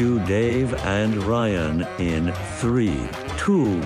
cue Dave and Ryan in three, two,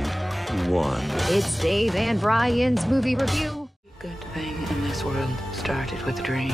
one. It's Dave and Ryan's movie review. Good thing in this world started with a dream.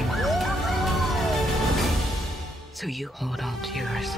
So you hold on to yours.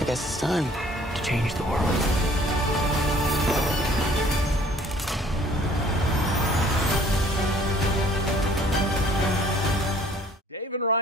I guess it's time to change the world.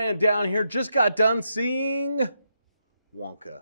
Ryan down here just got done seeing Wonka.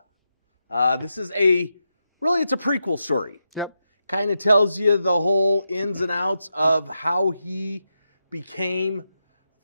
Uh, this is a really it's a prequel story. Yep. Kind of tells you the whole ins and outs of how he became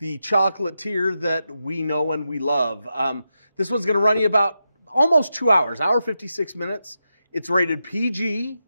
the chocolatier that we know and we love. Um, this one's going to run you about almost two hours, hour fifty six minutes. It's rated PG,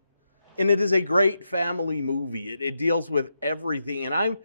and it is a great family movie. It, it deals with everything, and I'm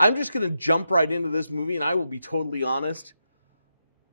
I'm just going to jump right into this movie, and I will be totally honest.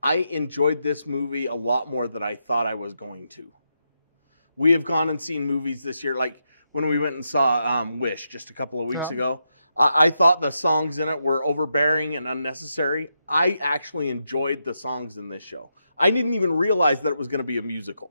I enjoyed this movie a lot more than I thought I was going to. We have gone and seen movies this year, like when we went and saw um, Wish just a couple of weeks Yeah. ago. I, I thought the songs in it were overbearing and unnecessary. I actually enjoyed the songs in this show. I didn't even realize that it was going to be a musical,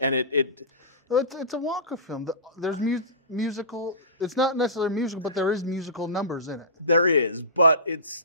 and it, it Well, It's, it's a Wonka film. The- There's mu- musical. It's not necessarily musical, but there is musical numbers in it. There is, but it's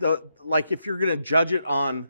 the like if you're going to judge it on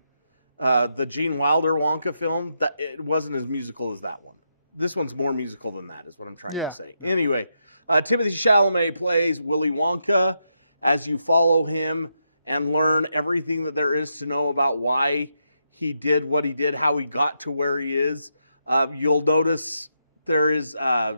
uh, the Gene Wilder Wonka film, that it wasn't as musical as that one. This one's more musical than that, is what I'm trying Yeah. to say. Yeah. Anyway, uh, Timothée Chalamet plays Willy Wonka. As you follow him and learn everything that there is to know about why he did what he did, how he got to where he is, uh, you'll notice there is uh,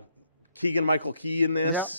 Keegan Michael Key in this Yep.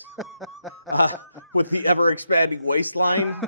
uh, with the ever expanding waistline.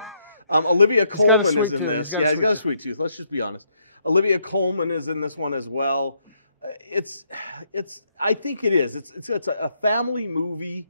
Um, Olivia He's Colman got a sweet is in tooth. this. He's got a yeah, sweet he's got a sweet tooth. Let's just be honest. Olivia Colman is in this one as well. Uh, It's, it's. I think it is. It's, it's, it's a family movie,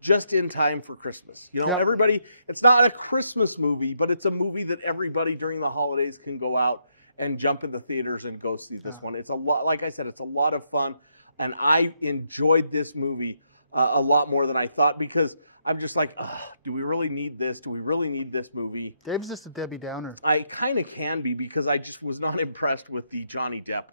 just in time for Christmas. You know, Yep. everybody. It's not a Christmas movie, but it's a movie that everybody during the holidays can go out and jump in the theaters and go see this Yeah. one. It's a lot. Like I said, it's a lot of fun, and I enjoyed this movie uh, a lot more than I thought because I'm just like, do we really need this? Do we really need this movie? Dave's just a Debbie Downer. I kind of can be because I just was not impressed with the Johnny Depp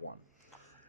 one.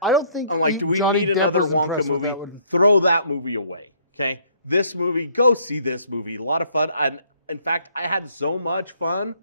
I don't think I'm like, he- do we Johnny need Depp was Wonka impressed movie? with that one. Throw that movie away. Okay, this movie, go see this movie. A lot of fun. And in fact, I had so much fun.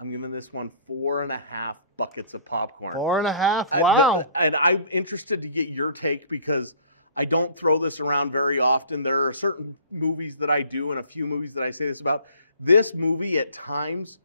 I'm giving this one four and a half buckets of popcorn. Four and a half. Wow. and I'm interested to get your take because I don't throw this around very often. There are certain movies that I do and a few movies that I say this about. This movie at times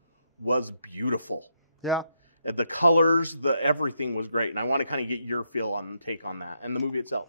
was beautiful. yeah. Uh, The colors, the everything was great, and I want to kind of get your feel on take on that and the movie itself.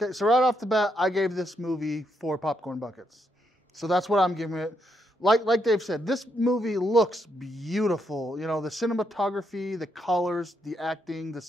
Okay, so right off the bat, I gave this movie four popcorn buckets. So that's what I'm giving it. Like like Dave said, this movie looks beautiful. You know, the cinematography, the colors, the acting, the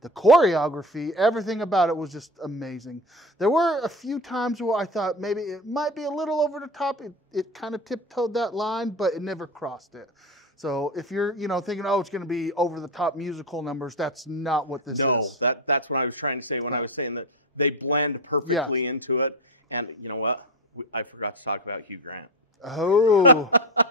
the choreography, everything about it was just amazing. There were a few times where I thought maybe it might be a little over the top. It it kind of tiptoed that line, but it never crossed it. So if you're, you know, thinking, oh, it's going to be over the top musical numbers, that's not what this no, is. that that's what I was trying to say when I was saying that they blend perfectly into it. And you know what? We, I forgot to talk about Hugh Grant. Oh,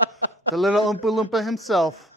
the little Oompa Loompa himself.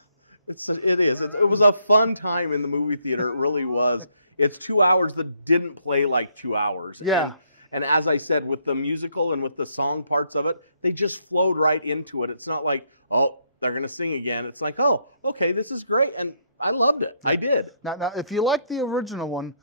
It's the, it is. It, it was a fun time in the movie theater. It really was. It's two hours that didn't play like two hours. Yeah. And, and as I said, with the musical and with the song parts of it, they just flowed right into it. It's not like, oh, they're going to sing again. It's like, oh, okay, this is great. And I loved it. I did. Now, now, if you like the original one,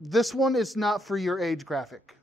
this one is not for your age graphic.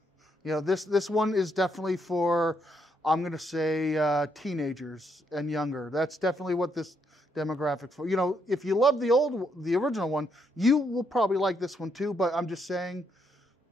You know, this this one is definitely for, I'm going to say, uh, teenagers and younger. That's definitely what this demographic for. You know, if you love the old, the original one, you will probably like this one too. But I'm just saying,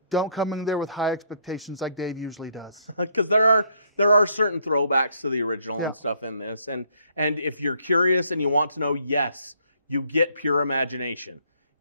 don't come in there with high expectations like Dave usually does. because there are there are certain throwbacks to the original Yeah. and stuff in this and and if you're curious and you want to know yes you get pure imagination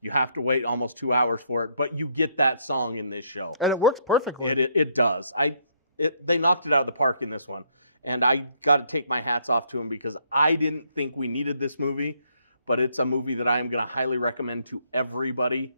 you have to wait almost two hours for it but you get that song in this show And it works perfectly. it, it, it does i it, they knocked it out of the park in this one and i got to take my hats off to them because i didn't think we needed this movie but it's a movie that i am going to highly recommend to everybody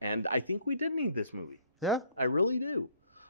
and i think we did need this movie yeah. I really do.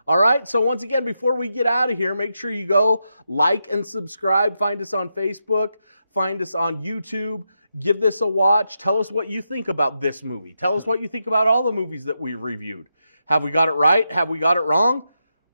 All right. So once again, before we get out of here, make sure you go like and subscribe. Find us on Facebook. Find us on YouTube. Give this a watch. Tell us what you think about this movie. Tell us what you think about all the movies that we've reviewed. Have we got it right? Have we got it wrong?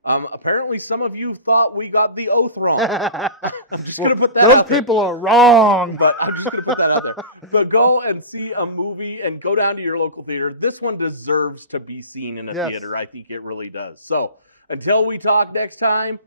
Um, apparently, some of you thought we got the oath wrong. I'm just going to put that Those out there. people are wrong. But I'm just going to put that out there. But go and see a movie and go down to your local theater. This one deserves to be seen in a Yes. theater. I think it really does. So until we talk next time,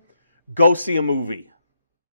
go see a movie.